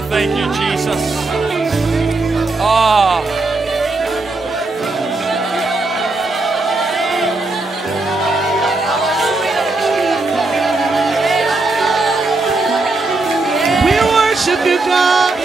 Hallelujah. Thank you, Jesus. Ah. We worship you, God.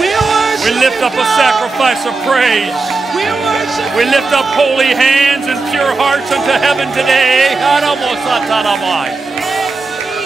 We worship We lift up a sacrifice of praise. We worship We lift up holy hands and pure hearts unto heaven today.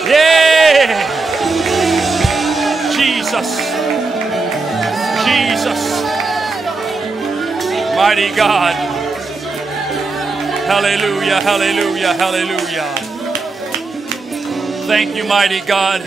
Yeah. Jesus. Jesus. Mighty God. Hallelujah, hallelujah, hallelujah. Thank you, mighty God.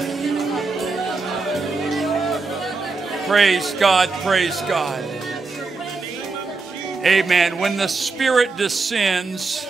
Praise God, praise God. Amen. When the Spirit descends,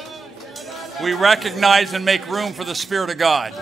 we recognize and make room for the Spirit of God.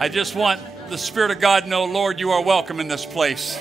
I just want the Spirit of God know, Lord, you are welcome in this place.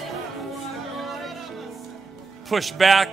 Push back,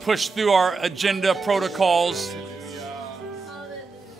push through our agenda protocols,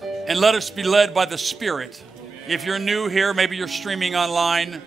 and let us be led by the Spirit. If you're new here, maybe you're streaming online,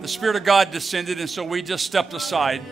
the Spirit of God descended, and so we just stepped aside,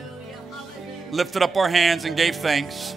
lifted up our hands, and gave thanks.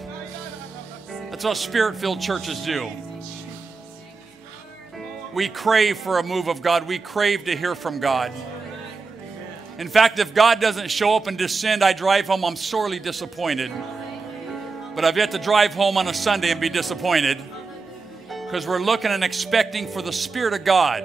That's what spirit filled churches do. We crave for a move of God, we crave to hear from God. In fact, if God doesn't show up and descend, I drive home, I'm sorely disappointed. But I've yet to drive home on a Sunday and be disappointed because we're looking and expecting for the Spirit of God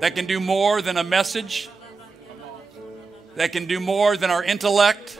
that can do more than a message, that can do more than our intellect.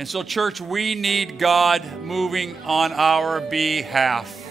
And so, church, we need God moving on our behalf.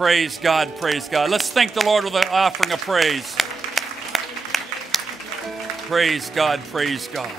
Praise God, praise God. Let's thank the Lord with an offering of praise. Praise God, praise God.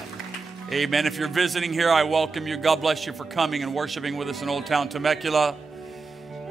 Amen. If you're visiting here, I welcome you. God bless you for coming and worshiping with us in Old Town Temecula.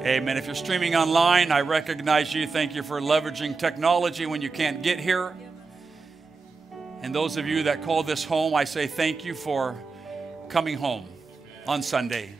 Amen. If you're streaming online, I recognize you. Thank you for leveraging technology when you can't get here. And those of you that call this home, I say thank you for coming home on Sunday.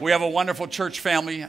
We have a wonderful church family.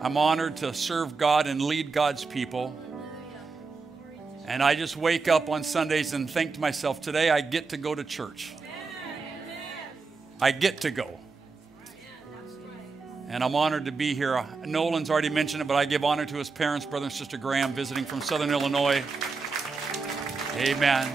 I'm honored to serve God and lead God's people. And I just wake up on Sundays and think to myself, today I get to go to church. I get to go. And I'm honored to be here. Nolan's already mentioned it, but I give honor to his parents, brother and sister Graham, visiting from Southern Illinois. Amen.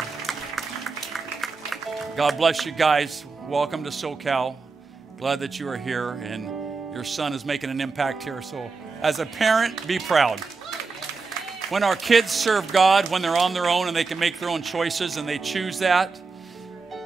God bless you guys. Welcome to SoCal. Glad that you are here and your son is making an impact here. So, as a parent, be proud. When our kids serve God, when they're on their own and they can make their own choices and they choose that,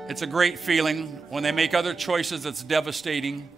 it's a great feeling. When they make other choices, it's devastating.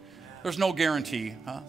There's no guarantee. Huh?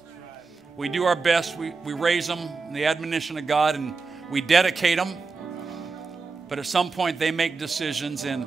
We do our best. We, we raise them in the admonition of God and we dedicate them. But at some point, they make decisions, and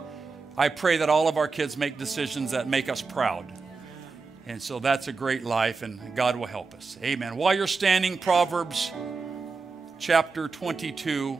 I pray that all of our kids make decisions that make us proud. And so that's a great life, and God will help us. Amen. While you're standing, Proverbs chapter 22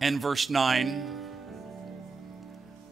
and verse 9.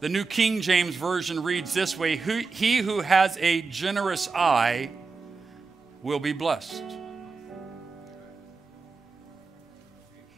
The New King James Version reads this way He who has a generous eye will be blessed.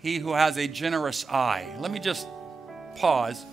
He who has a generous eye. Let me just pause.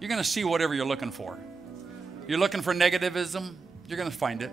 You're going to see whatever you're looking for. You're looking for negativism, you're going to find it.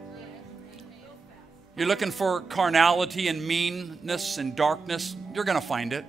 You're looking for carnality and meanness and darkness, you're going to find it.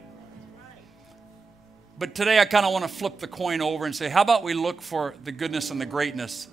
But today I kind of want to flip the coin over and say, how about we look for the goodness and the greatness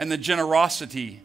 and the generosity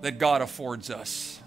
that God affords us?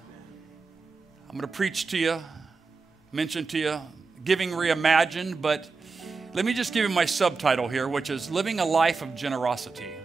I'm going to preach to you, mention to you, giving reimagined, but let me just give you my subtitle here, which is Living a Life of Generosity.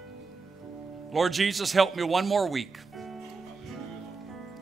Lord Jesus, help me one more week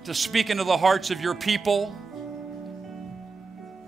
to speak into the hearts of your people,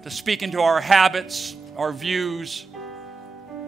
to speak into our habits, our views,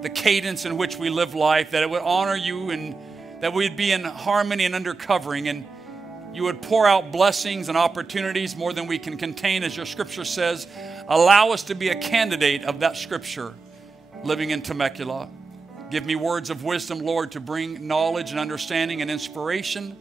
the cadence in which we live life, that it would honor you and that we'd be in harmony and undercovering, and you would pour out blessings and opportunities more than we can contain, as your scripture says. Allow us to be a candidate of that scripture living in Temecula. Give me words of wisdom, Lord, to bring knowledge and understanding and inspiration.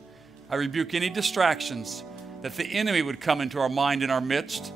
I rebuke any distractions that the enemy would come into our mind and our midst,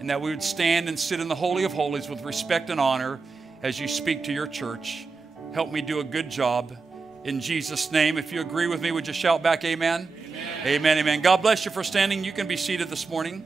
and that we would stand and sit in the Holy of Holies with respect and honor as you speak to your church. Help me do a good job. In Jesus' name, if you agree with me, would you shout back, Amen? Amen, amen. amen. God bless you for standing. You can be seated this morning.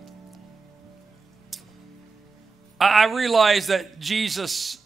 I realize that Jesus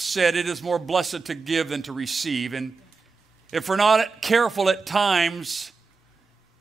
said it is more blessed to give than to receive. And if we're not careful at times,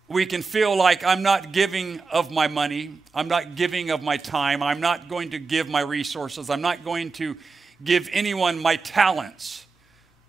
we can feel like I'm not giving of my money, I'm not giving of my time, I'm not going to give my resources, I'm not going to give anyone my talents.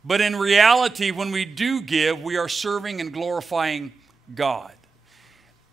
But in reality, when we do give, we are serving and glorifying God.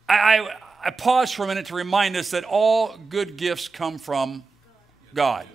I, I, pause for a minute to remind us that all good gifts come from God.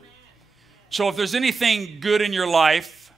So if there's anything good in your life,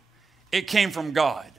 it came from God.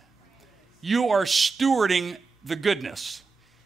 You are stewarding the goodness.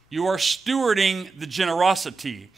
You are stewarding the generosity.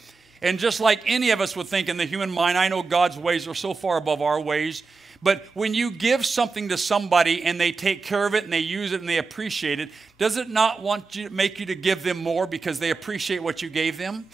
And just like any of us would think in the human mind, I know God's ways are so far above our ways. But when you give something to somebody and they take care of it and they use it and they appreciate it, does it not want you make you to give them more because they appreciate what you gave them?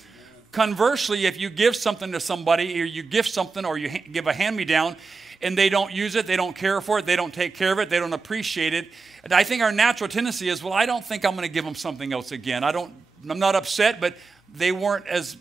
Conversely, if you give something to somebody or you give something or you give a hand-me-down and they don't use it, they don't care for it, they don't take care of it, they don't appreciate it, I think our natural tendency is, well, I don't think I'm going to give them something else again. I don't I'm not upset, but they weren't as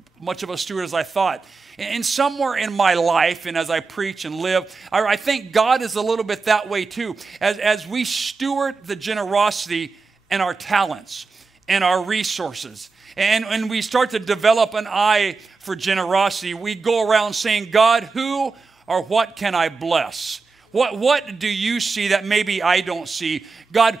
much of a steward as I thought. And somewhere in my life, and as I preach and live, I think God is a little bit that way too. As, as we steward the generosity and our talents and our resources, and, when we start to develop an eye for generosity, we go around saying, God, who or what can I bless? What, what do you see that maybe I don't see? God,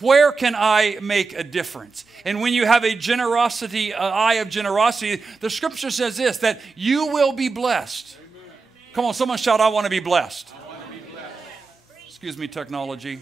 where can I make a difference? And when you have a generosity, an eye of generosity, the scripture says this that you will be blessed. Amen. Come on, someone shout, I want to be blessed. Be blessed. Excuse me, technology.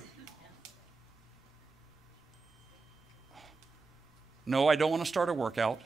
No, I don't want to start a workout.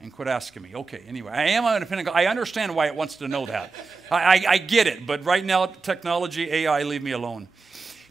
and quit asking me. Okay, anyway, I am an independent. I understand why it wants to know that. I, I, I, get it, but right now, technology, AI, leave me alone.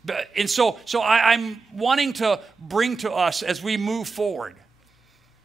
But, and so, so I, I'm wanting to bring to us as we move forward.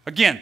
Again,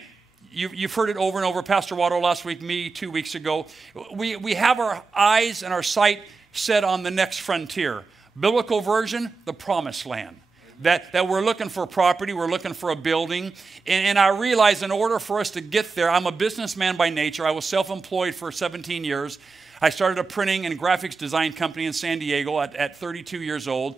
you, you've heard it over and over. Pastor Waddle last week, me two weeks ago. We, we have our eyes and our sight set on the next frontier. Biblical version, the promised land that, that we're looking for property, we're looking for a building. And, and I realize in order for us to get there, I'm a businessman by nature. I was self employed for 17 years. I started a printing and graphics design company in San Diego at, at 32 years old.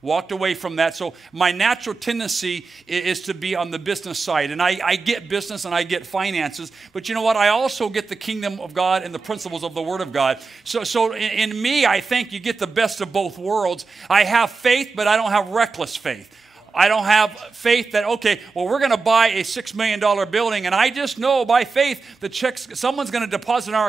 Walked away from that. So my natural tendency is, is to be on the business side. And I, I, get business and I get finances. But you know what? I also get the kingdom of God and the principles of the Word of God. So, so in, in me, I think you get the best of both worlds. I have faith, but I don't have reckless faith. I don't have faith that, okay, well, we're going to buy a $6 million building, and I just know by faith the checks, someone's going to deposit in our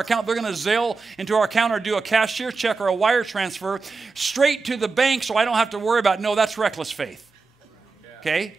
account. They're going to Zelle into our account or do a cashier check or a wire transfer straight to the bank so I don't have to worry about, it. no, that's reckless faith. Okay?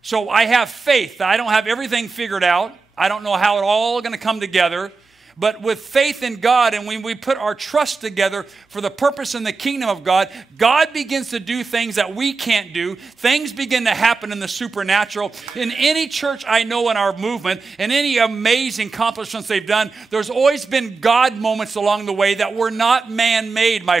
So I have faith. that I don't have everything figured out. I don't know how it all going to come together. But with faith in God and when we put our trust together for the purpose in the kingdom of God, God begins to do things that we can't do. Things begin to happen in the supernatural. In any church I know in our movement and any amazing accomplishments they've done, there's always been God moments along the way that were not man made, my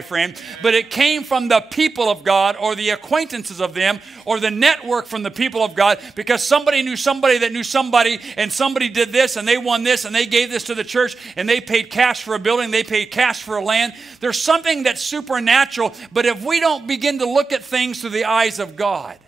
friend, but it came from the people of God or the acquaintances of them or the network from the people of God because somebody knew somebody that knew somebody and somebody did this and they won this and they gave this to the church and they paid cash for a building, they paid cash for a land. There's something that's supernatural, but if we don't begin to look at things through the eyes of God,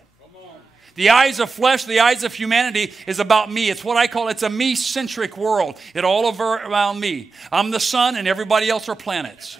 the eyes of flesh, the eyes of humanity is about me. It's what I call it's a me-centric world. It all over around me. I'm the sun and everybody else are planets.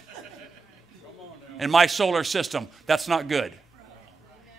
In my solar system, that's not good.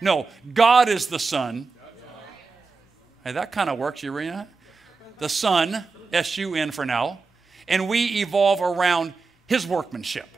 No, God is the sun. Hey, that kind of works, you? The sun, S-U-N for now and we evolve around his workmanship.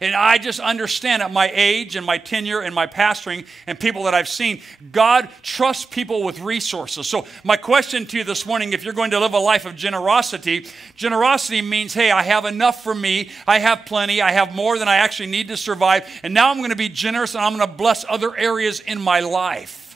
And I just understand at my age and my tenure and my pastoring and people that I've seen, God trusts people with resources. So, my question to you this morning if you're going to live a life of generosity, generosity means, hey, I have enough for me, I have plenty, I have more than I actually need to survive, and now I'm going to be generous and I'm going to bless other areas in my life.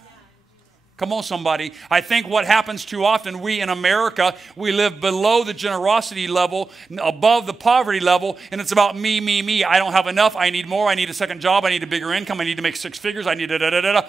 Come on, somebody. I think what happens too often, we in America, we live below the generosity level, above the poverty level, and it's about me, me, me. I don't have enough. I need more. I need a second job. I need a bigger income. I need to make six figures. I need da da da da.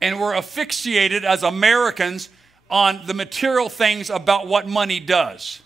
And we're asphyxiated as Americans on the material things about what money does.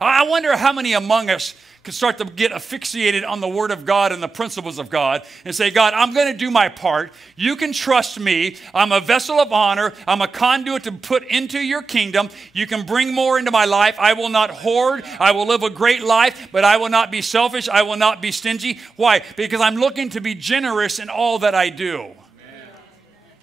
I wonder how many among us can start to get asphyxiated on the Word of God and the principles of God and say, God, I'm going to do my part. You can trust me. I'm a vessel of honor. I'm a conduit to put into your kingdom. You can bring more into my life. I will not hoard. I will live a great life, but I will not be selfish. I will not be stingy. Why? Because I'm looking to be generous in all that I do. Amen.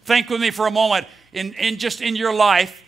Think with me for a moment. In, in just in your life,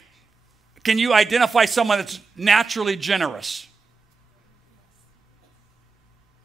can you identify someone that's naturally generous?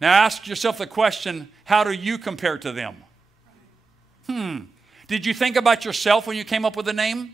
Now ask yourself the question how do you compare to them? Hmm. Did you think about yourself when you came up with the name?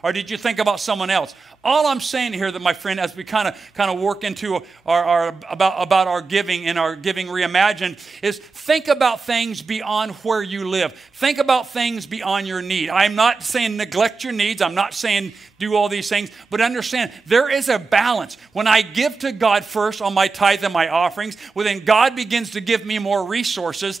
Or did you think about someone else? All I'm saying here that my friend, as we kind of kind of work into our, our about, about our giving and our giving reimagined, is think about things beyond where you live. Think about things beyond your need. I'm not saying neglect your needs. I'm not saying do all these things, but understand there is a balance. When I give to God first on my tithe and my offerings, well, then God begins to give me more resources,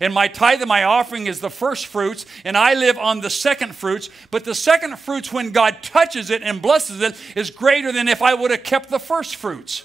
and my tithe and my offering is the first fruits, and I live on the second fruits. But the second fruits, when God touches it and blesses it, is greater than if I would have kept the first fruits.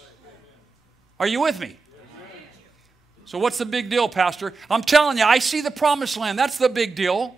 Are you with me? So, what's the big deal, Pastor? I'm telling you, I see the promised land. That's the big deal.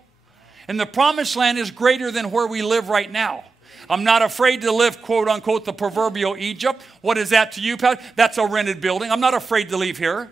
And the promised land is greater than where we live right now. I'm not afraid to live, quote unquote, the proverbial Egypt. What is that to you, Pastor? That's a rented building. I'm not afraid to leave here.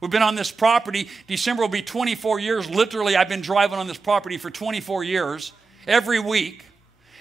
We've been on this property. December will be 24 years. Literally, I've been driving on this property for 24 years every week.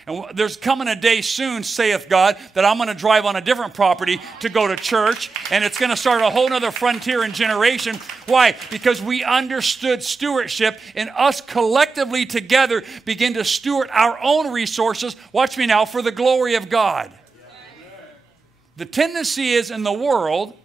And there's coming a day soon, saith God, that I'm going to drive on a different property to go to church, and it's going to start a whole other frontier and generation. Why? Because we understood stewardship, and us collectively together begin to steward our own resources. Watch me now, for the glory of God. The tendency is in the world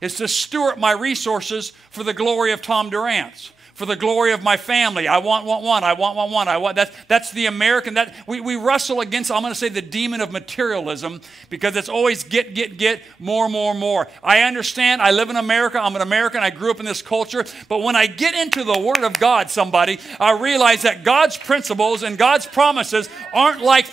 is to steward my resources for the glory of Tom Durrance for the glory of my family. I want, want, want. I want, want, want. I want. That's, that's the American. That we, we wrestle against, I'm going to say, the demon of materialism because it's always get, get, get, more, more, more. I understand. I live in America. I'm an American. I grew up in this culture. But when I get into the Word of God, somebody, I realize that God's principles and God's promises aren't like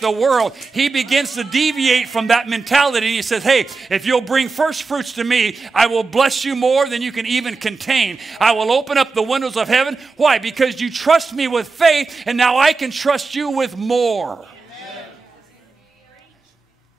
the world. He begins to deviate from that mentality. He says, hey, if you'll bring first fruits to me, I will bless you more than you can even contain. I will open up the windows of heaven heaven. Why? Because you trust me with faith, and now I can trust you with more.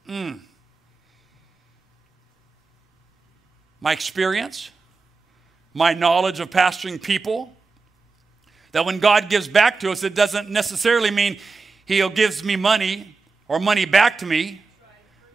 Mm. My experience, my knowledge of pastoring people, that when God gives back to us, it doesn't necessarily mean He gives me money or money back to me.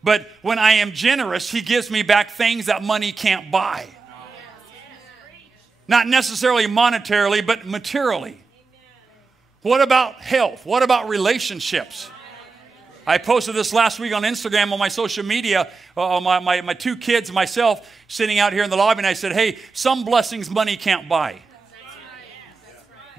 But when I am generous, He gives me back things that money can't buy. Not necessarily monetarily, but materially. What about health? What about relationships? I posted this last week on Instagram on my social media. Uh, my, my, my two kids, myself, sitting out here in the lobby, and I said, Hey, some blessings money can't buy.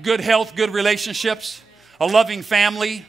Good health, good relationships, a loving family,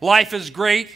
life is great.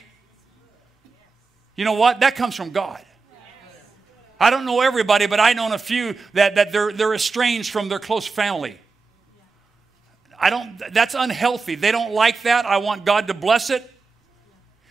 You know what? That comes from God. I don't know everybody, but I know a few that, that they're, they're estranged from their close family. I don't, that's unhealthy. They don't like that. I want God to bless it.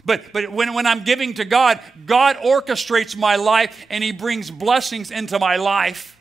But, but when, when I'm giving to God, God orchestrates my life and He brings blessings into my life.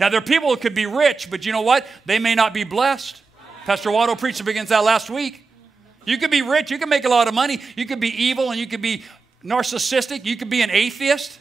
Now, there are people who could be rich, but you know what? They may not be blessed. Pastor Watto preached against that last week. You could be rich, you can make a lot of money, you could be evil, and you could be narcissistic, you could be an atheist.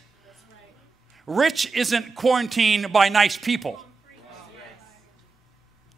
Rich isn't quarantined by nice people.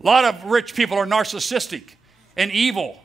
A lot of rich people are narcissistic and evil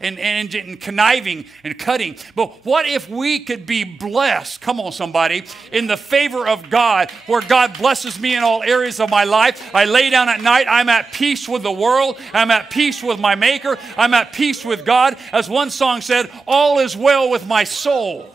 and, and, and, conniving and cutting. But what if we could be blessed, come on, somebody, in the favor of God, where God blesses me in all areas of my life? I lay down at night, I'm at peace with the world, I'm at peace with my Maker, I'm at peace with God. As one song said, All is well with my soul.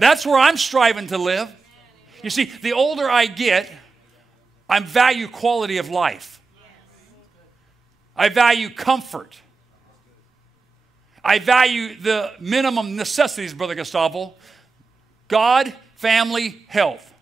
That's where I'm striving to live. You see, the older I get, I value quality of life. I value comfort. I value the minimum necessities, Brother Gustavo God, family, health.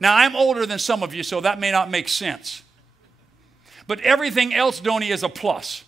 Now, I'm older than some of you, so that may not make sense. But everything else, Donnie, is a plus.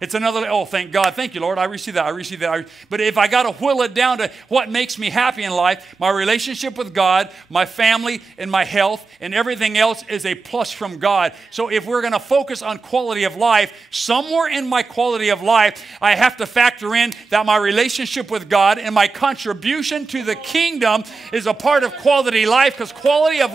It's another, oh, thank God. Thank you, Lord. I receive that. I receive that. but if I got to whittle it down to what makes me happy in life, my relationship with God, my family, and my health, and everything else is a plus from God. So if we're going to focus on quality of life, somewhere in my quality of life, I have to factor in that my relationship with God and my contribution to the kingdom is a part of quality life because quality of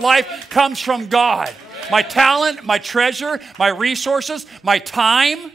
life comes from God. My talent, my treasure, my resources, my time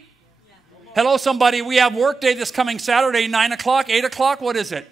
Hello, somebody. We have work day this coming Saturday, 9 o'clock, 8 o'clock. What is it?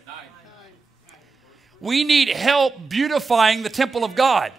We need help beautifying the temple of God.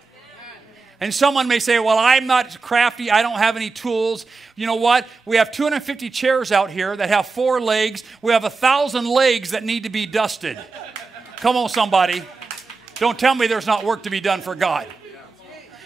And someone may say, Well, I'm not crafty. I don't have any tools. You know what? We have 250 chairs out here that have four legs. We have a thousand legs that need to be dusted. Come on, somebody. Don't tell me there's not work to be done for God.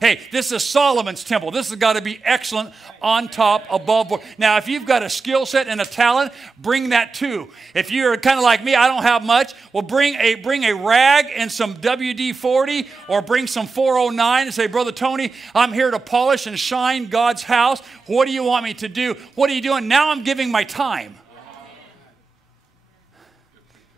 Hey, this is Solomon's temple. This has got to be excellent on top, above board. Now, if you've got a skill set and a talent, bring that too. If you're kind of like me, I don't have much, well, bring a, bring a rag and some WD 40 or bring some 409 and say, Brother Tony, I'm here to polish and shine God's house. What do you want me to do? What are you doing? Now I'm giving my time.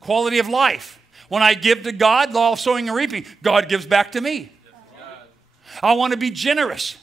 Quality of life. When I give to God, law of sowing and reaping, God gives back to me. I want to be generous.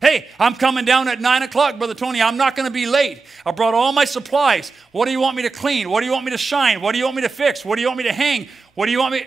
Hey, I'm coming down at 9 o'clock, Brother Tony. I'm not going to be late. I brought all my supplies. What do you want me to clean? What do you want me to shine? What do you want me to fix? What do you want me to hang? What do you want me?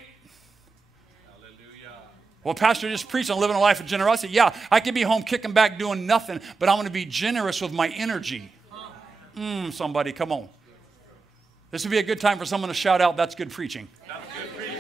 Hallelujah. Well, Pastor just preached on living a life of generosity. Yeah, I could be home kicking back doing nothing, but I'm going to be generous with my energy. Mm, somebody, come on. This would be a good time for someone to shout out, that's good preaching. That's good preaching.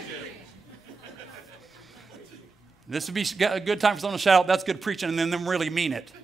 This would be a good time for someone to shout out, that's good preaching, and then them really mean it.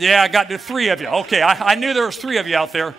Yeah, I got the three of you. Okay, I, I knew there was three of you out there.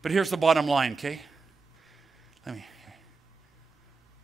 But here's the bottom line, okay? Let me,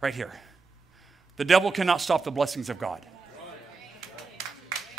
right here. The devil cannot stop the blessings of God.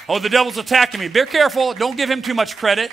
Oh, the devil's attacking me. Be careful. Don't give him too much credit.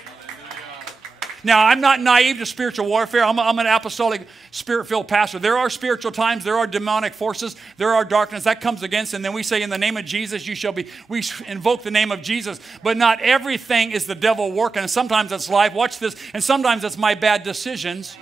Now, I'm not naive to spiritual warfare. I'm, a, I'm an apostolic, spirit filled pastor. There are spiritual times, there are demonic forces, there are darkness that comes against, and then we say, In the name of Jesus, you shall be. We invoke the name of Jesus, but not everything is the devil working. And sometimes it's life. Watch this. And sometimes it's my bad decisions.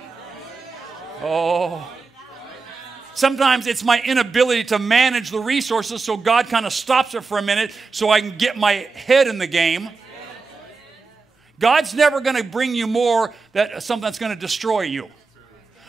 Oh. Sometimes it's my inability to manage the resources, so God kind of stops it for a minute so I can get my head in the game. God's never going to bring you more that something that's going to destroy you.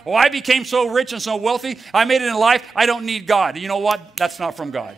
Oh, I became so rich and so wealthy, I made it in life, I don't need God. You know what? That's not from God.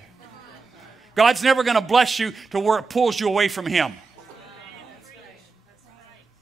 God's never going to bless you to where it pulls you away from Him.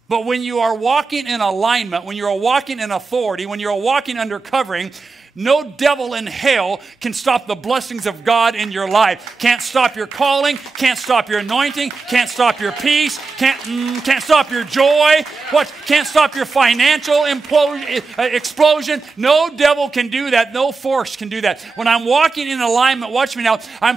But when you are walking in alignment, when you're walking in authority, when you're walking under covering, no devil in hell can stop the blessings of God in your life. Can't stop your calling, can't stop your anointing, can't stop your peace, can't, mm, can't stop your joy. What? Can't stop your financial uh, explosion. No devil can do that. No force can do that. When I'm walking in alignment, watch me now, I'm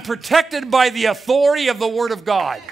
protected by the authority of the Word of God.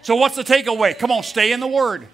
So, what's the takeaway? Come on, stay in the Word.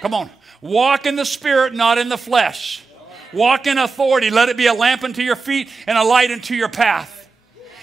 Come on. Walk in the Spirit, not in the flesh. Walk in authority. Let it be a lamp unto your feet and a light unto your path.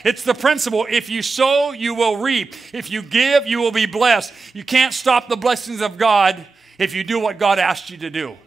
It's the principle. If you sow, you will reap. If you give, you will be blessed. You can't stop the blessings of God if you do what God asked you to do.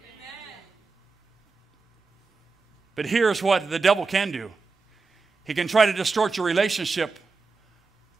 But here's what the devil can do he can try to distort your relationship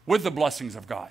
with the blessings of God.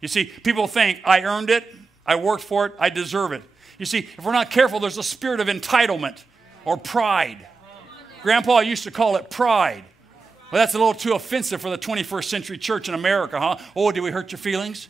You see, people think, I earned it, I worked for it, I deserve it. You see, if we're not careful, there's a spirit of entitlement or pride. Grandpa used to call it pride. Well, that's a little too offensive for the 21st century church in America, huh? Oh, did we hurt your feelings?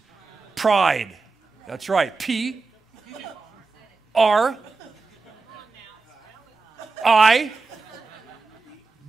Pride. That's right. P R I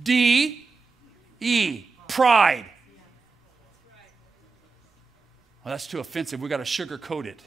D E. Pride. Well, that's too offensive. We've got to sugarcoat it.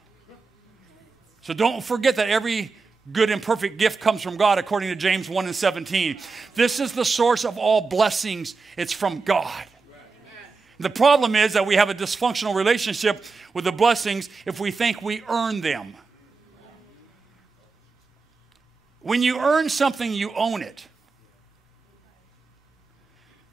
So don't forget that every good and perfect gift comes from God, according to James 1 and 17. This is the source of all blessings, it's from God. The problem is that we have a dysfunctional relationship with the blessings if we think we earn them. When you earn something, you own it.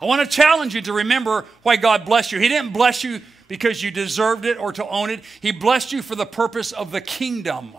I want to challenge you to remember why God blessed you. He didn't bless you because you deserved it or to own it. He blessed you for the purpose of the kingdom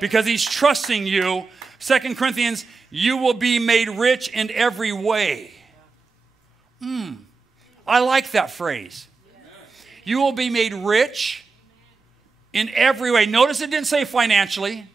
because He's trusting you. Second Corinthians, you will be made rich in every way. Hmm. I like that phrase. You will be made rich in every way. Notice it didn't say financially.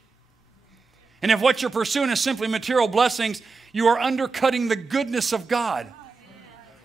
And if what you're pursuing is simply material blessings, you are undercutting the goodness of God.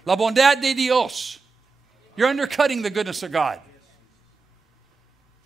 La bondad de Dios. You're undercutting the goodness of God.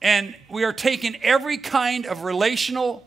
And we are taking every kind of relational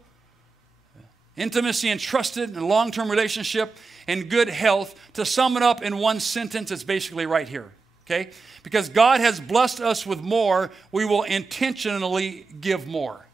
intimacy and trusted and long term relationship and good health. To sum it up in one sentence, it's basically right here. Okay? Because God has blessed us with more, we will intentionally give more.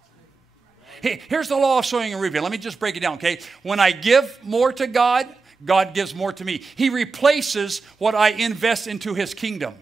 Here's the law of sowing and reaping. Let me just break it down, okay? When I give more to God, God gives more to me. He replaces what I invest into His kingdom.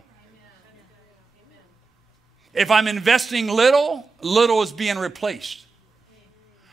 If I'm investing little, little is being replaced.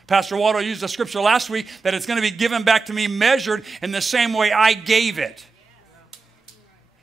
Pastor Waldo used a scripture last week that it's going to be given back to me measured in the same way I gave it.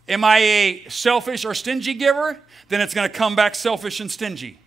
Am I a selfish or stingy giver? Then it's going to come back selfish and stingy.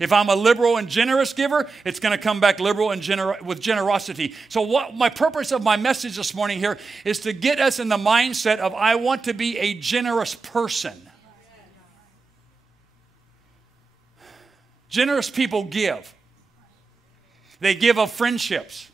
If I'm a liberal and generous giver, it's going to come back liberal and gener- with generosity. So, what my purpose of my message this morning here is to get us in the mindset of I want to be a generous person. Generous people give. They give of friendships.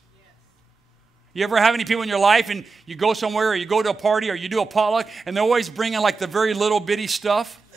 You ever have any people in your life and you go somewhere or you go to a party or you do a potluck and they're always bringing like the very little bitty stuff?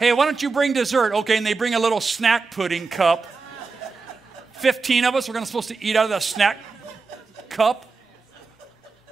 Hey, why don't you bring dessert? Okay, and they bring a little snack pudding cup. 15 of us are going to supposed to eat out of the snack cup.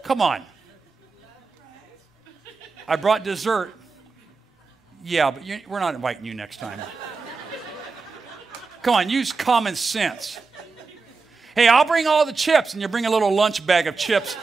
Come on. I brought dessert. Yeah, but you, we're not inviting you next time. Come on, use common sense. Hey, I'll bring all the chips, and you bring a little lunch bag of chips,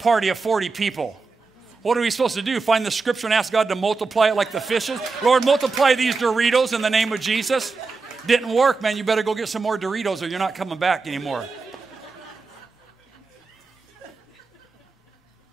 party of 40 people. What are we supposed to do? Find the scripture and ask God to multiply it like the fishes? Lord, multiply these Doritos in the name of Jesus. Didn't work, man. You better go get some more Doritos or you're not coming back anymore.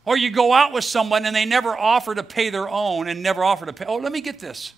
Or you go out with someone and they never offer to pay their own and never offer to pay. Oh, let me get this.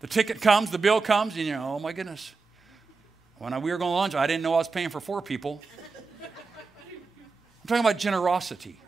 The ticket comes, the bill comes, and you know, oh my goodness. When I, we were going to lunch, I didn't know I was paying for four people. I'm talking about generosity.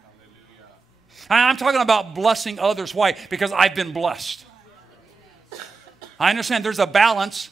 I'm talking about blessing others. Why? Because I've been blessed. I understand there's a balance,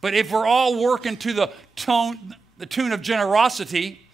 but if we're all working to the tone, the tune of generosity,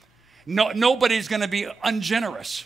no, nobody's going to be ungenerous.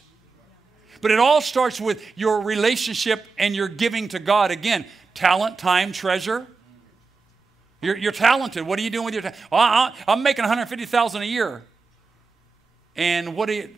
But it all starts with your relationship and your giving to God. Again, talent, time, treasure. You're, you're talented. What are you doing with your time? Well, I'm making 150,000 a year. And what do you,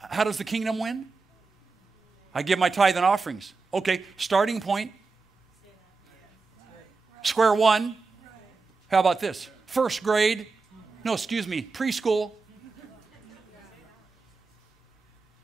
how does the kingdom win? I give my tithe and offerings. Okay, starting point. Square one. How about this? First grade. No, excuse me, preschool.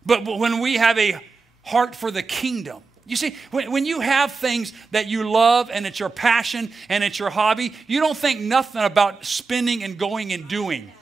But, when we have a heart for the kingdom, you see, when, when you have things that you love and it's your passion and it's your hobby, you don't think nothing about spending and going and doing.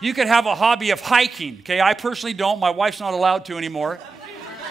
You could have a hobby of hiking. Okay, I personally don't. My wife's not allowed to anymore.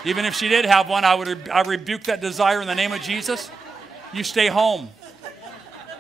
Even if she did have one, I would I rebuke that desire in the name of Jesus. You stay home.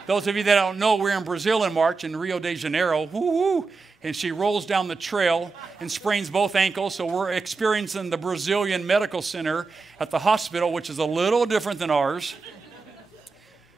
Those of you that don't know, we're in Brazil in March in Rio de Janeiro. Woo-hoo. And she rolls down the trail and sprains both ankles. So we're experiencing the Brazilian Medical Center at the hospital, which is a little different than ours.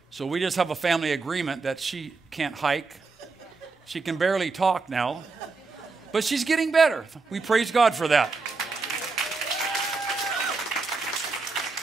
So we just have a family agreement that she can't hike. She can barely talk now, but she's getting better. We praise God for that.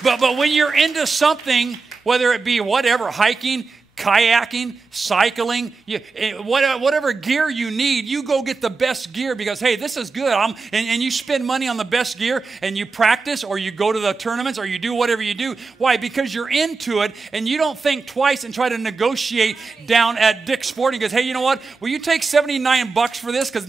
But, but when you're into something, whether it be whatever, hiking, kayaking, cycling, you, eh, whatever gear you need, you go get the best gear because, hey, this is good. And, and you spend money on the best gear and you practice or you go to the tournaments or you do whatever you do. Why? Because you're into it and you don't think twice and try to negotiate down at Dick's Sporting because, hey, you know what? Will you take 79 bucks for this? Because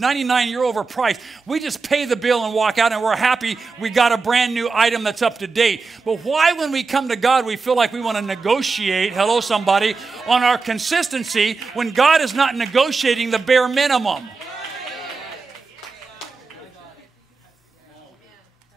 99 you're overpriced. We just pay the bill and walk out and we're happy we got a brand new item that's up to date. But why, when we come to God, we feel like we want to negotiate, hello, somebody, on our consistency when God is not negotiating the bare minimum?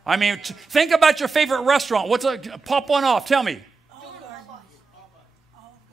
I mean, think about your favorite restaurant. What's a pop one off? Tell me.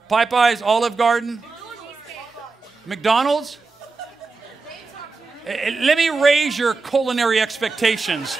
Popeyes, Olive Garden, McDonald's. Eh, eh, let me raise your culinary expectations.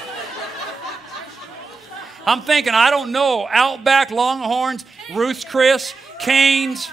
I'm thinking, I don't know, Outback, Longhorns, Ruth's Chris, Cane's.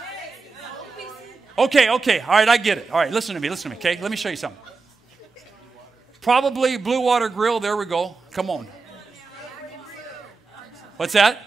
Okay, okay, all right, I get it. All right, listen to me, listen to me, okay? Let me show you something. Probably Blue Water Grill, there we go. Come on. What's that?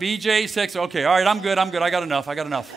BJ six. Okay, all right, I'm good. I'm good. I got enough. I got enough.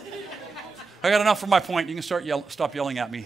I got enough for my point. You can start yell, stop yelling at me.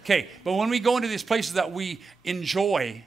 Okay, but when we go into these places that we enjoy,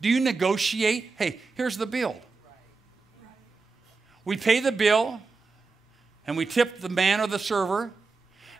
do you negotiate? Hey, here's the bill. We pay the bill and we tip the man or the server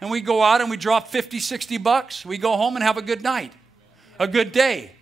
and we go out and we drop 50, 60 bucks. We go home and have a good night, a good day.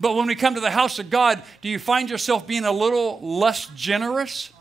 But when we come to the house of God, do you find yourself being a little less generous?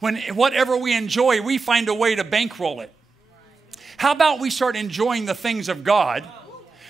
When whatever we enjoy, we find a way to bankroll it. How about we start enjoying the things of God?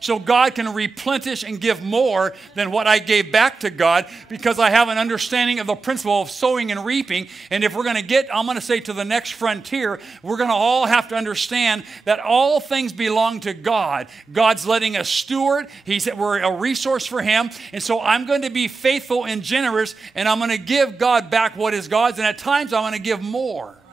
So God can replenish and give more than what I gave back to God because I have an understanding of the principle of sowing and reaping. And if we're going to get, I'm going to say to the next frontier, we're going to all have to understand that all things belong to God. God's letting us steward. He said we're a resource for Him. And so I'm going to be faithful and generous, and I'm going to give God back what is God's. And at times I'm going to give more.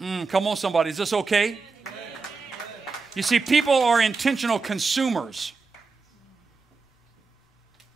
Mm, come on, somebody. Is this okay? You see, people are intentional consumers.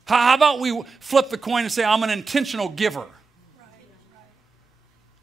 How about we flip the coin and say, I'm an intentional giver?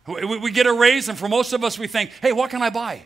We, get a raise, and for most of us, we think, hey, what can I buy?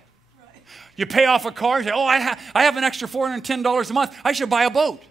You pay off a car, you say, oh, I, ha- I have an extra $410 a month. I should buy a boat.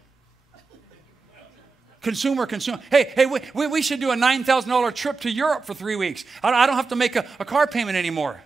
Consumer, consumer. Hey, hey, we, we should do a $9,000 trip to Europe for three weeks. I, I don't have to make a, a car payment anymore.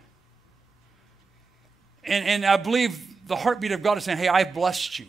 And, and I believe the heartbeat of God is saying, hey, I've blessed you.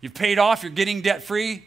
You've paid off, you're getting debt free.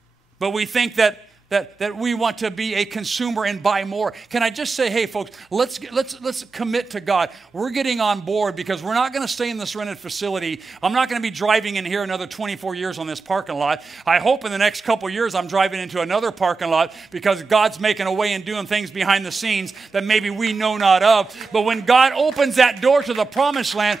But we think that that, that we want to be a consumer and buy more. Can I just say, hey, folks, let's, let's, let's commit to God. We're getting on board because we're not going to stay in this rented facility. I'm not going to be driving in here another 24 years on this parking lot. I hope in the next couple years I'm driving into another parking lot because God's making a way and doing things behind the scenes that maybe we know not of. But when God opens that door to the promised land,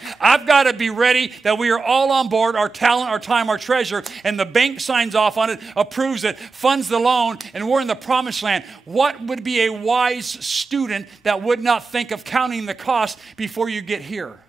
I've got to be ready that we are all on board, our talent, our time, our treasure, and the bank signs off on it, approves it, funds the loan, and we're in the promised land. What would be a wise student that would not think of counting the cost before you get here?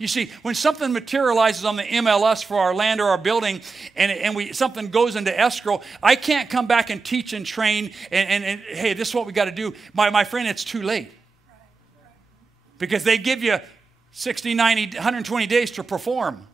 You see, when something materializes on the MLS for our land or our building and, and we, something goes into escrow, I can't come back and teach and train and, and, and hey, this is what we got to do. My, my friend, it's too late. Because they give you 60, 90, 120 days to perform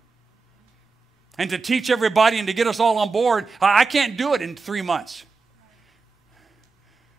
and to teach everybody and to get us all on board. I can't do it in three months.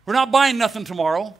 We're not buying nothing tomorrow.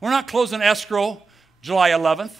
We're not closing escrow July 11th.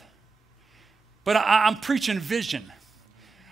But I, am preaching vision.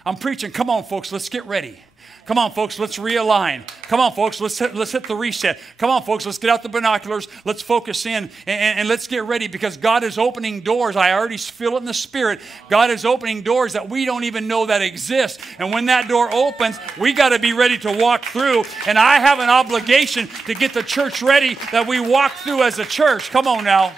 I'm preaching, come on, folks, let's get ready. Come on, folks, let's realign. Come on, folks, let's hit, let's hit the reset. Come on, folks, let's get out the binoculars. Let's focus in and, and, and, let's get ready because God is opening doors. I already feel it in the spirit. God is opening doors that we don't even know that exist. And when that door opens, we got to be ready to walk through. And I have an obligation to get the church ready that we walk through as a church. Come on now.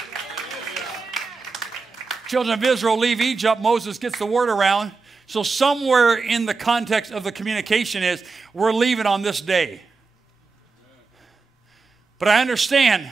Children of Israel leave Egypt. Moses gets the word around. So, somewhere in the context of the communication is we're leaving on this day. But I understand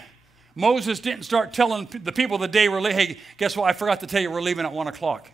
Moses didn't start telling the people the day we're leaving, hey, guess what? I forgot to tell you we're leaving at 1 o'clock.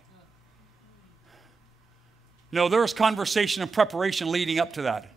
No, there was conversation and preparation leading up to that.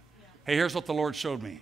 Hey, here's what the Lord showed me.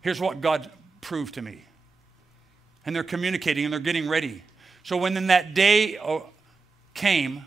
Here's what God proved to me. And they're communicating and they're getting ready. So when then that day uh, came,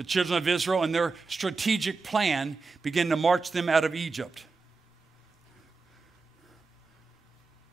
the children of Israel and their strategic plan began to march them out of Egypt.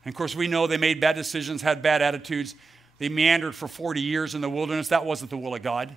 And of course, we know they made bad decisions, had bad attitudes. They meandered for 40 years in the wilderness. That wasn't the will of God.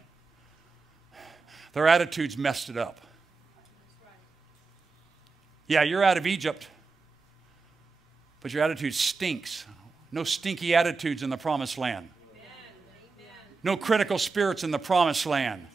Their attitudes messed it up. Yeah, you're out of Egypt, but your attitude stinks. No stinky attitudes in the promised land. No critical spirits in the promised land.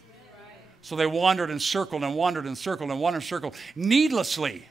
So they wandered and circled and wandered and circled and wandered and circled needlessly.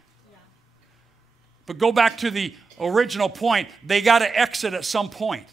But go back to the original point. They got to exit at some point.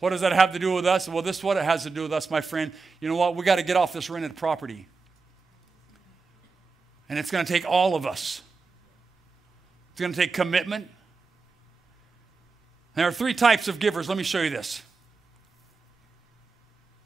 What does that have to do with us? Well, this is what it has to do with us, my friend. You know what? We got to get off this rented property. And it's going to take all of us. It's going to take commitment. There are three types of givers. Let me show you this.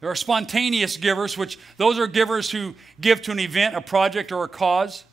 There are spontaneous givers, which those are givers who give to an event, a project, or a cause.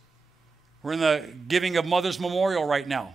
We're in the giving of Mother's Memorial right now.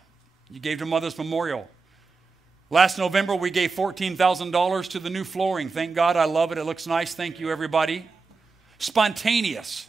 You gave to Mother's Memorial. Last November, we gave $14,000 to the new flooring. Thank God, I love it. It looks nice. Thank you, everybody. Spontaneous.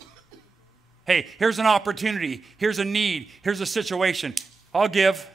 Hey, here's an opportunity. Here's a need. Here's a situation. I'll give.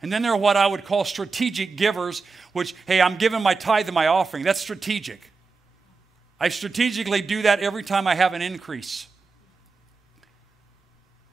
And then there are what I would call strategic givers, which, hey, I'm giving my tithe and my offering. That's strategic. I strategically do that every time I have an increase.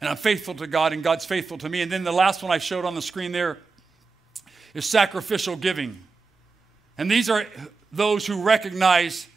And I'm faithful to God, and God's faithful to me. And then the last one I showed on the screen there is sacrificial giving. And these are those who recognize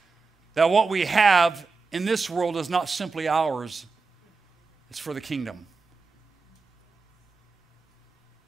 that what we have in this world is not simply ours, it's for the kingdom.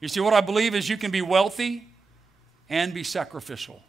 You see, what I believe is you can be wealthy and be sacrificial.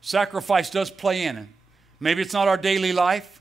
Sacrifice does play in. Maybe it's not our daily life.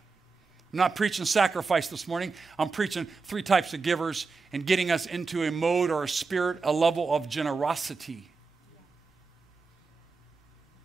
I'm not preaching sacrifice this morning. I'm preaching three types of givers and getting us into a mode or a spirit, a level of generosity.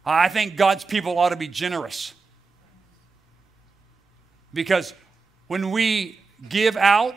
I think God's people ought to be generous. Because when we give out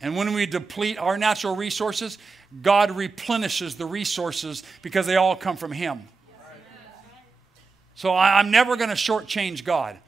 and when we deplete our natural resources, God replenishes the resources because they all come from Him. So I'm never going to shortchange God.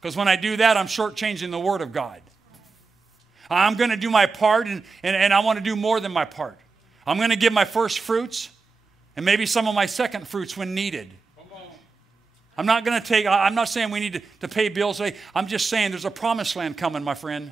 Because when I do that, I'm shortchanging the Word of God. I'm going to do my part, and, and, and I want to do more than my part. I'm going to give my first fruits and maybe some of my second fruits when needed. I'm not going to take, I'm not saying we need to, to pay bills. I'm just saying there's a promised land coming, my friend.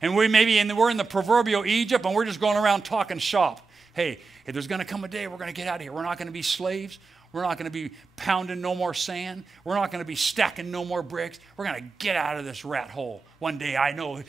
And we maybe the, we're in the proverbial Egypt and we're just going around talking shop. Hey, hey there's going to come a day we're going to get out of here. We're not going to be slaves. We're not going to be pounding no more sand. We're not going to be stacking no more bricks. We're going to get out of this rat hole. One day I know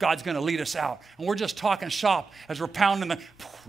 God's going to lead us out. And we're just talking shop as we're pounding the,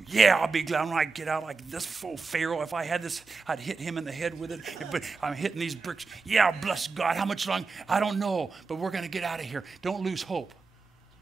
yeah, I'll be glad when I get out like this full Pharaoh. If I had this, I'd hit him in the head with it. But I'm hitting these bricks. Yeah, bless God. How much long? I don't know. But we're going to get out of here. Don't lose hope.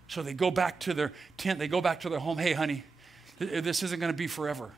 So they go back to their tent. They go back to their home. Hey, honey, this isn't going to be forever.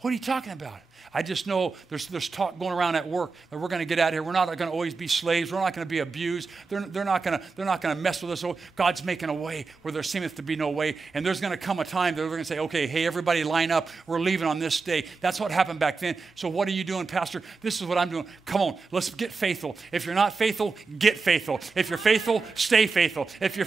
What are you talking about? I just know there's, there's talk going around at work that we're going to get out of here. We're not going to always be slaves. We're not going to be abused. They're, they're not going to mess with us. God's making a way where there seemeth to be no way. And there's going to come a time that we're going to say, okay, hey, everybody line up. We're leaving on this day. That's what happened back then. So what are you doing, Pastor? This is what I'm doing. Come on, let's get faithful. If you're not faithful, get faithful. If you're faithful, stay faithful. If you're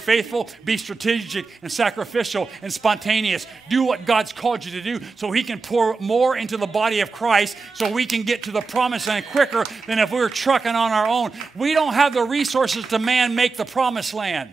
faithful, be strategic and sacrificial and spontaneous. Do what God's called you to do so He can pour more into the body of Christ so we can get to the promised land quicker than if we were trucking on our own. We don't have the resources to man make the promised land.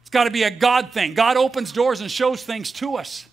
It's got to be a God thing. God opens doors and shows things to us.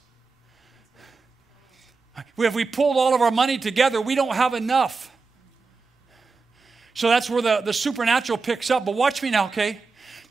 If we pulled all of our money together, we don't have enough. So that's where the, the supernatural picks up. But watch me now, okay?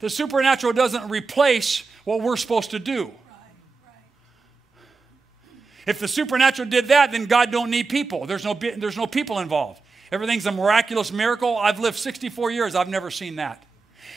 The supernatural doesn't replace what we're supposed to do. If the supernatural did that, then God don't need people. There's no, there's no people involved. Everything's a miraculous miracle. I've lived 64 years. I've never seen that.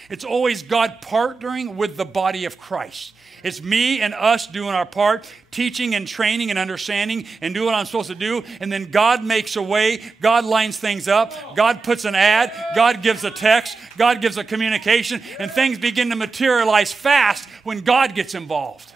It's always God partnering with the body of Christ. It's me and us doing our part, teaching and training and understanding and doing what I'm supposed to do. And then God makes a way. God lines things up. God puts an ad. God gives a text. God gives a communication. And things begin to materialize fast when God gets involved.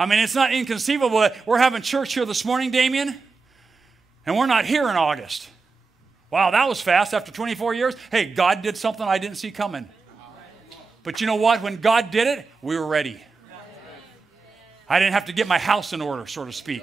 I mean, it's not inconceivable that we're having church here this morning, Damien, and we're not here in August. Wow, that was fast after 24 years. Hey, God did something I didn't see coming. But you know what? When God did it, we were ready. I didn't have to get my house in order, so to speak.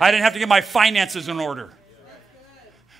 I didn't have to get my finances in order.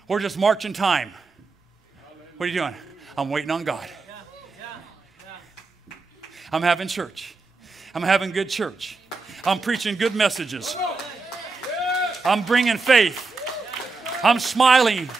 We're just marching time. What are you doing? I'm waiting on God. I'm having church. I'm having good church. I'm preaching good messages. I'm bringing faith. I'm smiling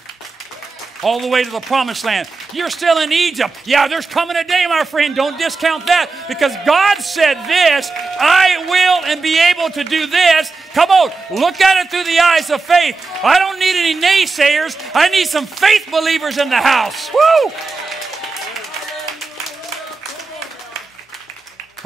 all the way to the promised land. You're still in Egypt. Yeah, there's coming a day, my friend. Don't discount that because God said this I will and be able to do this. Come on, look at it through the eyes of faith. I don't need any naysayers, I need some faith believers in the house. Woo!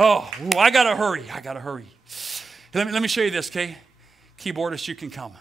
Oh, ooh, I gotta hurry. I gotta hurry. Let me, let me show you this, okay? Keyboardist, you can come.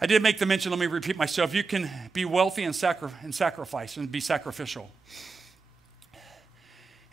I did make the mention, let me repeat myself. You can be wealthy and, sacri- and sacrifice and be sacrificial.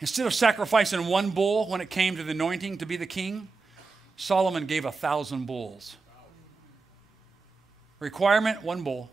Instead of sacrificing one bull when it came to the anointing to be the king, Solomon gave a thousand bulls. Requirement one bull.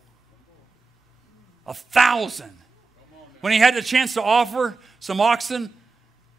A thousand. When he had the chance to offer some oxen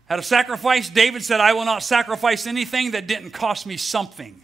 at a sacrifice, David said, I will not sacrifice anything that didn't cost me something.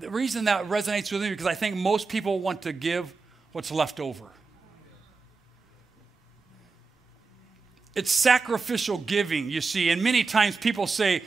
the reason that resonates with me because I think most people want to give what's left over. It's sacrificial giving, you see. And many times people say,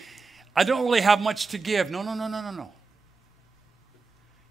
I don't really have much to give. No, no, no, no, no, no.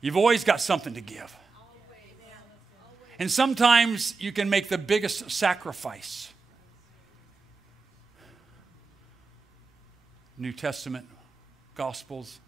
You've always got something to give. And sometimes you can make the biggest sacrifice. New Testament, Gospels,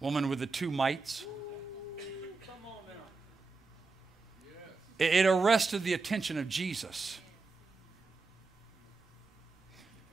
woman with the two mites. It arrested the attention of Jesus.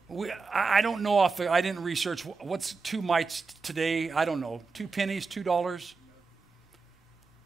We, I don't know if I didn't research what's two mites today. I don't know. Two pennies, two dollars,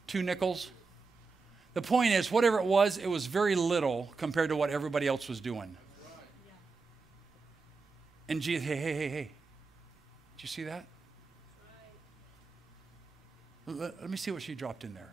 two nickels. The point is, whatever it was, it was very little compared to what everybody else was doing. And Jesus, hey, hey, hey, hey. Did you see that? Let, let me see what she dropped in there.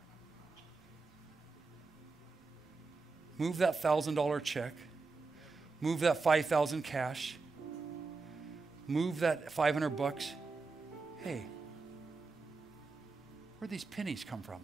Move that $1,000 check. Move that 5,000 cash. Move that 500 bucks. Hey, where these pennies come from?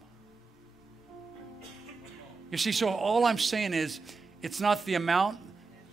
You see, so all I'm saying is it's not the amount.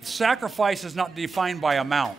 Sacrifice is not defined by amount.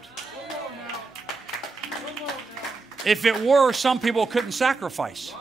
If it were, some people couldn't sacrifice.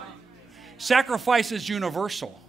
Sacrifice is universal.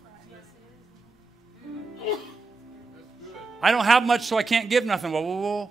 I don't have much, so I can't give nothing. Whoa, whoa, whoa.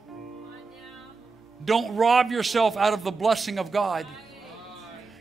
Don't rob yourself out of the blessing of God.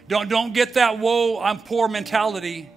Don't, don't get that, whoa, I'm poor mentality.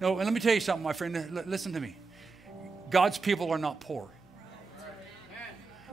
No, and let me tell you something, my friend. L- listen to me. God's people are not poor.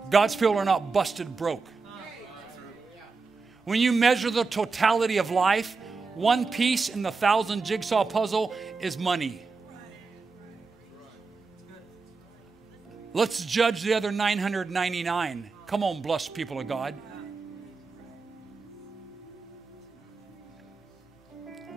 God's people are not busted broke. When you measure the totality of life, one piece in the thousand jigsaw puzzle is money. Let's judge the other 999. Come on, blessed people of God.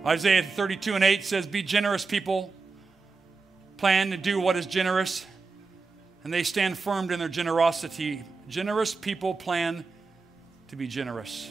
Isaiah 32 and 8 says, Be generous, people. Plan to do what is generous, and they stand firm in their generosity. Generous people plan to be generous.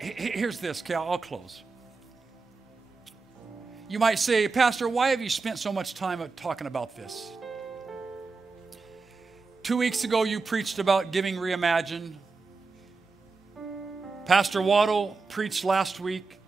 here's this, okay, I'll close. You might say, Pastor, why have you spent so much time talking about this? Two weeks ago, you preached about giving reimagined. Pastor Waddle preached last week.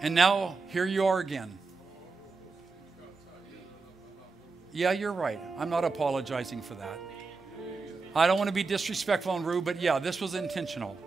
And now here you are again. Yeah, you're right. I'm not apologizing for that. I don't want to be disrespectful and rude, but yeah, this was intentional.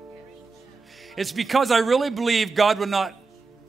It's because I really believe God would not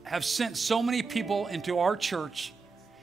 have sent so many people into our church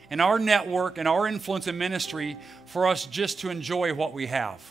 and our network and our influence and ministry for us just to enjoy what we have.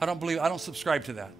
I don't believe, I don't subscribe to that.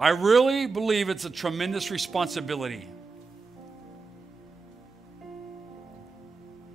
I really believe it's a tremendous responsibility.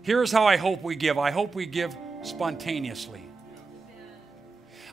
Here's how I hope we give I hope we give spontaneously.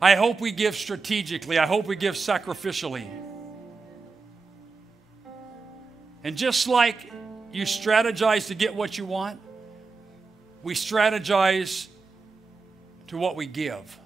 I hope we give strategically. I hope we give sacrificially. And just like you strategize to get what you want, we strategize to what we give.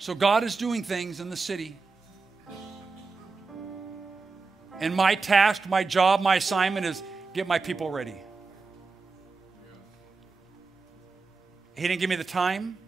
So God is doing things in the city. And my task, my job, my assignment is get my people ready. He didn't give me the time.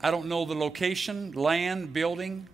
I don't know the location, land, building.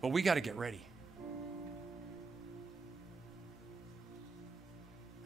But we got to get ready.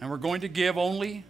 And we're going to give only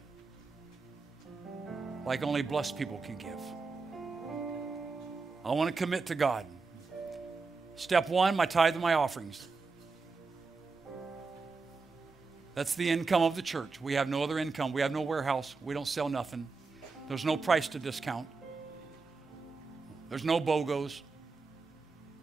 like only blessed people can give. I want to commit to God. Step one, my tithe and my offerings. That's the income of the church. We have no other income. We have no warehouse. We don't sell nothing. There's no price to discount. There's no BOGOs.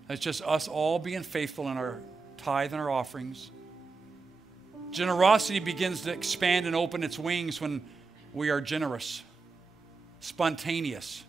It's just us all being faithful in our tithe and our offerings. Generosity begins to expand and open its wings when we are generous, spontaneous,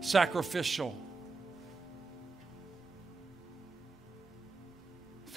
sacrificial.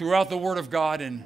throughout the Word of God and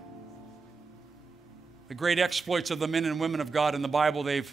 the great exploits of the men and women of God in the Bible, they've,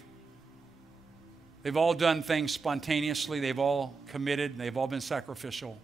they've all done things spontaneously, they've all committed, they've all been sacrificial.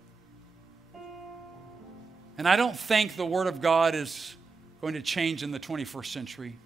And I don't think the Word of God is going to change in the 21st century,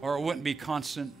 or it wouldn't be constant.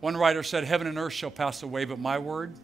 One writer said, Heaven and earth shall pass away, but my word,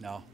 no.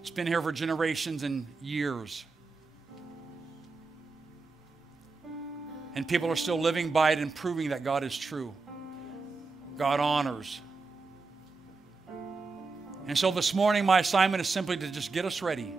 It's been here for generations and years. And people are still living by it and proving that God is true. God honors. And so this morning, my assignment is simply to just get us ready.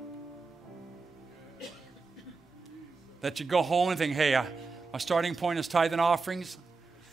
That you go home and think, hey, I, my starting point is tithing offerings.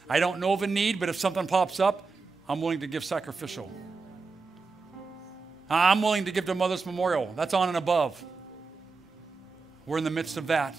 I don't know of a need, but if something pops up, I'm willing to give sacrificial. I'm willing to give to Mother's Memorial. That's on and above. We're in the midst of that.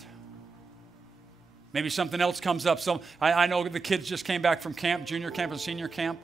Maybe something else comes up. So I, I know the kids just came back from camp, junior camp and senior camp.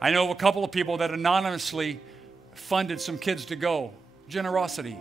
I know of a couple of people that anonymously funded some kids to go. Generosity.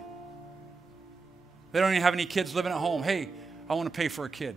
They don't even have any kids living at home. Hey, I want to pay for a kid.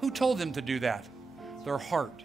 Who told them to do that? Their heart.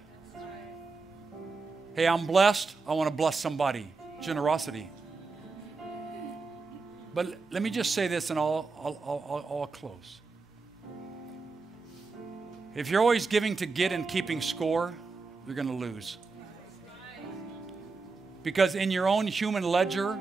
Hey, I'm blessed. I want to bless somebody generosity. But let me just say this and I'll, I'll, I'll, I'll close. If you're always giving to get and keeping score, you're going to lose. Because in your own human ledger,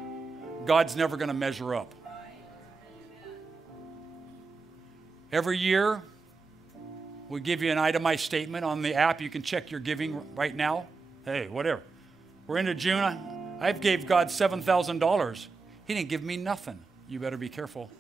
God's never going to measure up. Every year, we give you an itemized statement on the app. You can check your giving right now. Hey, whatever. We're into June. I've gave God $7,000. He didn't give me nothing. You better be careful.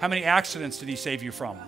How many accidents did he save you from?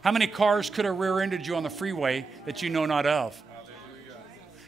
How many cars could have rear ended you on the freeway that you know not of?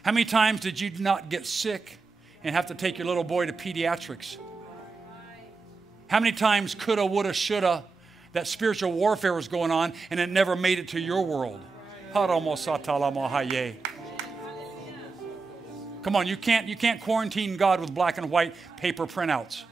How many times did you not get sick and have to take your little boy to pediatrics? How many times coulda, woulda, shoulda that spiritual warfare was going on and it never made it to your world? Come on, you can't, you can't quarantine God with black and white paper printouts.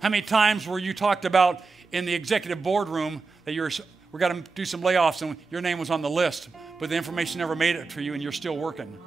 How many times were you talked about in the executive boardroom that you're, we got to do some layoffs and your name was on the list, but the information never made it to you and you're still working?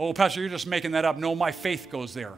Oh, Pastor, you're just making that up. No, my faith goes there.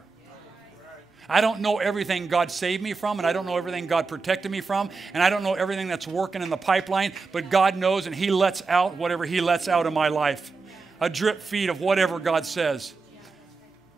I don't know everything God saved me from, and I don't know everything God protected me from, and I don't know everything that's working in the pipeline, but God knows, and He lets out whatever He lets out in my life. a drip feed of whatever God says.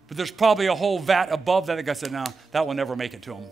But there's probably a whole vat above that that God said, no, that will never make it to him.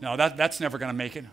No, that, that's never going to make it.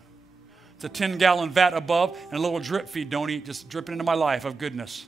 It's a 10 gallon vat above and a little drip feed, don't eat, just dripping into my life of goodness.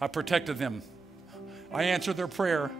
I protected them. I answered their prayer.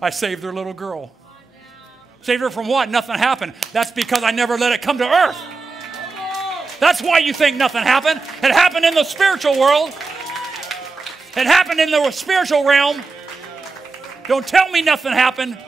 I saved their little girl. Saved her from what? Nothing happened. That's because I never let it come to earth. That's why you think nothing happened. It happened in the spiritual world. It happened in the spiritual realm. Don't tell me nothing happened.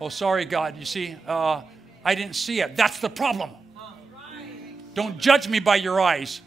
Oh, sorry, God. You see, uh, I didn't see it. That's the problem. Don't judge me by your eyes.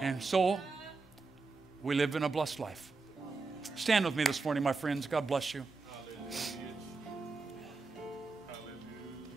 And so, we live in a blessed life. Stand with me this morning, my friends. God bless you.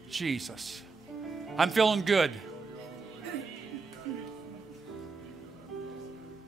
Jesus. I'm feeling good.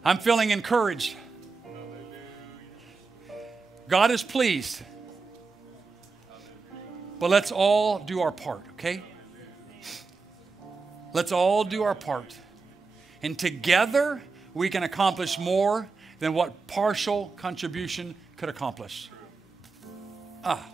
I'm feeling encouraged. God is pleased. But let's all do our part, okay? Let's all do our part. And together, we can accomplish more than what partial contribution could accomplish. Ah.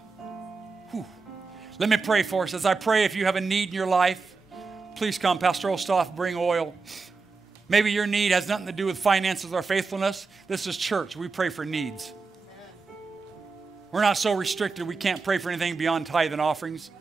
Whew. Let me pray for us. As I pray, if you have a need in your life, please come. Pastor Olstoff, bring oil. Maybe your need has nothing to do with finances or faithfulness. This is church. We pray for needs. We're not so restricted we can't pray for anything beyond tithe and offerings.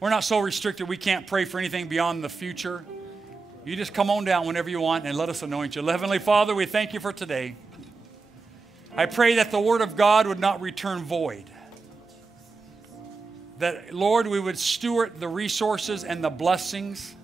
We're not so restricted we can't pray for anything beyond the future. You just come on down whenever you want and let us anoint you. Heavenly Father, we thank you for today. I pray that the Word of God would not return void. That, Lord, we would steward the resources and the blessings,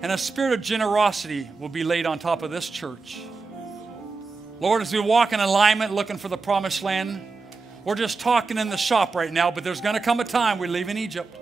and a spirit of generosity will be laid on top of this church. Lord, as we walk in alignment looking for the promised land, we're just talking in the shop right now, but there's going to come a time we leave in Egypt.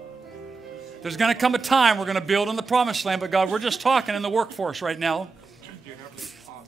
There's going to come a time we're going to build in the promised land, but God, we're just talking in the workforce right now.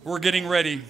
We're getting ready.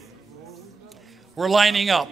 We're lining up.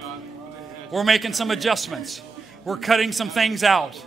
We're making some adjustments. We're cutting some things out.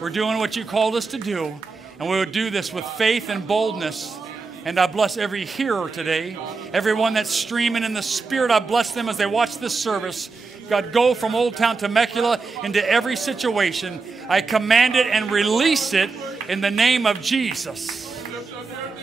We're doing what you called us to do, and we will do this with faith and boldness. And I bless every hearer today, everyone that's streaming in the Spirit. I bless them as they watch this service. God, go from Old Town to Temecula into every situation. I command it and release it in the name of Jesus.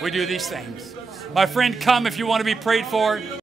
We do these things. My friend, come if you want to be prayed for.